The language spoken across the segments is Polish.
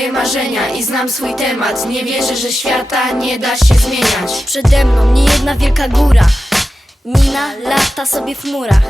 mam swoje marzenia i znam swój temat. Nie wierzę, że świata nie da się zmieniać. Przede mną nie jedna wielka góra. Nina lata sobie w murach.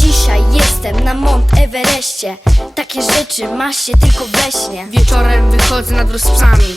Dzisiaj jestem na Mont Everestie. Takie rzeczy ma się tylko we śnie. Wieczorem wychodzę na dwór z psami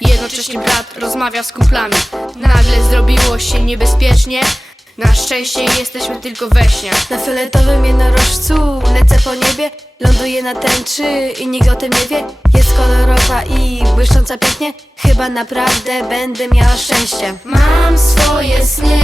Jednocześnie brat rozmawia z kumplami. Nagle zrobiło się niebezpiecznie Na szczęście jesteśmy tylko we śnie Na fioletowym jednorożcu lecę po niebie Ląduję na tęczy i nikt o tym nie wie. Jest kolorowa i błyszcząca pięknie Chyba naprawdę będę miała szczęście. Mam swoje sny,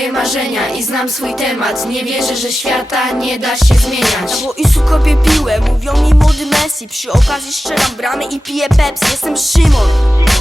mam swoje marzenia i znam swój temat. Nie wierzę, że świata nie da się zmieniać. Bo Isu kopie piłę, mówią mi młody Messi. Przy okazji strzelam bramy i piję Pepsi. Jestem Szymon,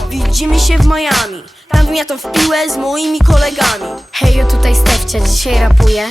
widzimy się w Miami. Tam wymiatam w piłę z moimi kolegami. Hejo, tutaj Stefcia, dzisiaj rapuję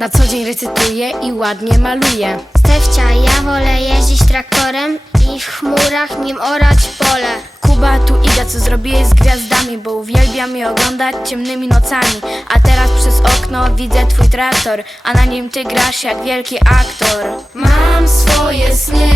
Na co dzień recytuję i ładnie maluję. Stefcia, ja wolę jeździć traktorem i w chmurach nim orać pole. Kuba, tu Iga, co zrobiłeś z gwiazdami Bo uwielbiam je oglądać ciemnymi nocami. A teraz przez okno widzę twój traktor A na nim ty grasz jak wielki aktor. Mam swoje sny,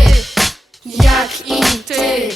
jak i ty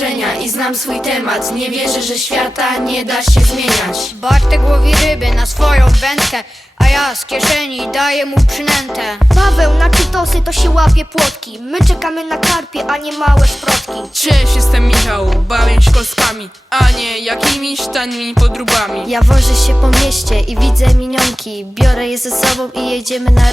marzenia i znam swój temat Nie wierzę, że świata nie da się zmieniać Bartek łowi ryby na swoją wędkę, a ja z kieszeni daję mu przynętę. Paweł na czytosy to się łapie płotki. My czekamy na karpie, a nie małe szprotki. Cześć, jestem Michał, bawię się kostkami, a nie jakimiś tanimi podróbami. Ja wożę się po mieście i widzę minionki Biorę je ze sobą i jedziemy na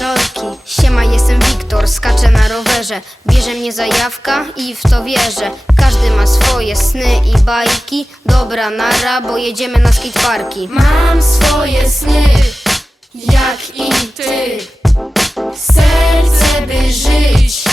rolki Siema, jestem Wiktor, skaczę na rowerze. Bierze mnie zajawka i w to wierzę. Każdy ma swoje sny i bajki. Dobra, nara, bo jedziemy na skateparki. Mam swoje sny, jak i ty Serce by żyć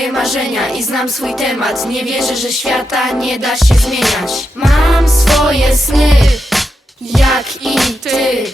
mam swoje marzenia i znam swój temat. Nie wierzę, że świata nie da się zmieniać. Mam swoje sny, jak i ty.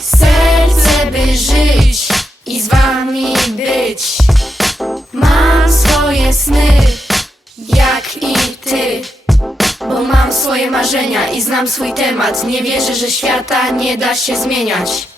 Serce by żyć i z wami być. Mam swoje sny, jak i ty. Bo mam swoje marzenia i znam swój temat. Nie wierzę, że świata nie da się zmieniać